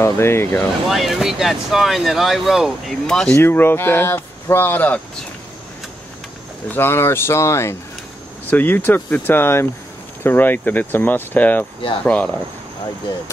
Oh, there you go. I want you to read that sign that I wrote. A must You wrote that? have product is on our sign. So you took the time to write that it's a must-have Yeah. product. I did.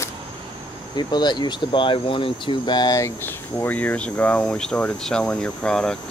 People that used to buy one and two bags four years ago when we started selling your product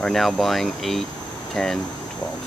are now buying eight, ten, twelve.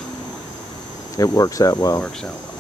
It works that well. Works out well.